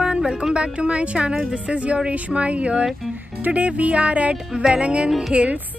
everyone. Welcome back to my channel. This is your Reshma here. Today we are at Vilangan Hills.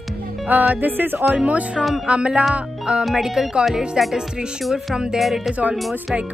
Uh, this is almost from Amala uh, Medical College. That is Thrissur from there it is almost like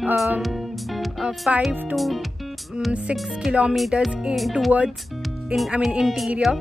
um, uh, 5 to um, 6 kilometers in, towards in I mean interior.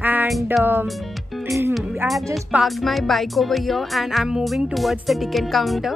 And um, I have just parked my bike over here and I'm moving towards the ticket counter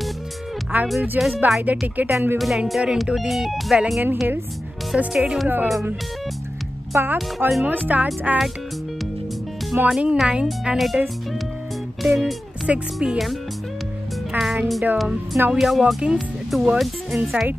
I will just buy the ticket and we will enter into the Vilangan Hills. So stay tuned for um, Park almost starts at morning 9 and it is till 6 pm and um, now we are walking towards inside.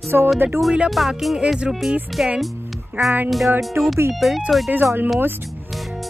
So the two-wheeler parking is rupees 10 and uh, two people. So it is almost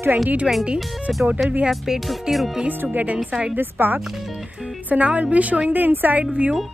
20 20 so total we have paid 50 rupees to get inside this park. So now I'll be showing the inside view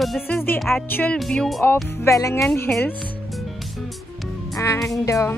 so this is the actual view of Vilangan Hills. And uh,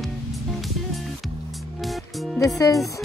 this is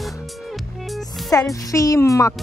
selfie muck.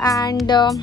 And uh,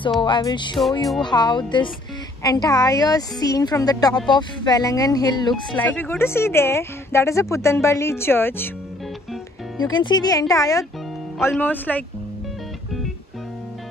so I will show you how this entire scene from the top of Vilangan Hill looks like. So if you go to see there, that is a Puttanpalli church. You can see the entire almost like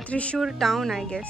Thrissur town I guess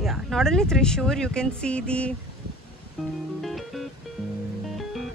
yeah not only Thrissur you can see the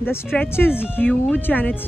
the stretch is huge and it's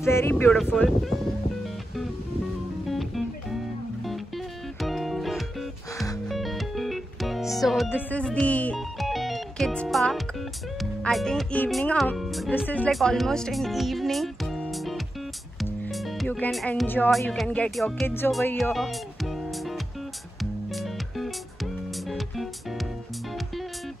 very beautiful so this is the kids park. I think evening um, this is like almost in evening. You can enjoy you can get your kids over here.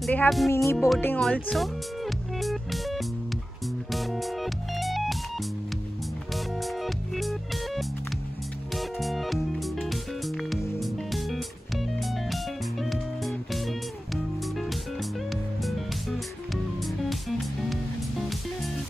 They have mini boating also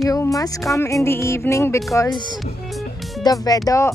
you must come in the evening because the weather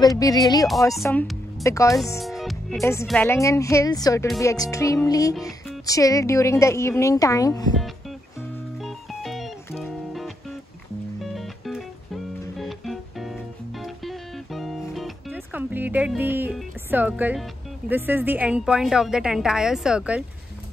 will be really awesome because it is Vilangan Hill so it will be extremely chill during the evening time. Just completed the circle. This is the end point of that entire circle.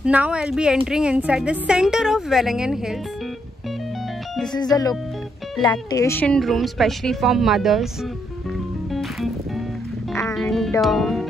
Now I'll be entering inside the center of Vilangan Hills this is the lactation room especially for mothers. And um,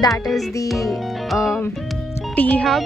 that is the um, tea hub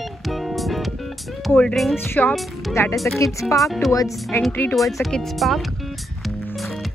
cold drinks shop. That is the kids park towards entry towards the kids park.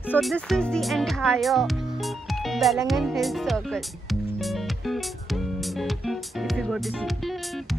So this is the entire Vilangan Hills circle. If you go to see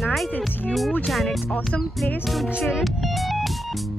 nice it's huge and it's awesome place to chill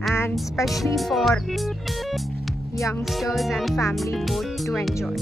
and especially for youngsters and family both to enjoy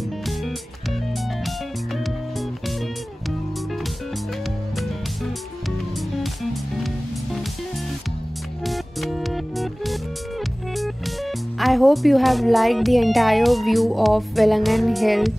I hope you have liked the entire view of Vilangan Hills.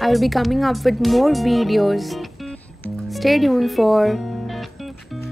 I will be coming up with more videos. Stay tuned for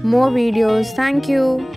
more videos. Thank you.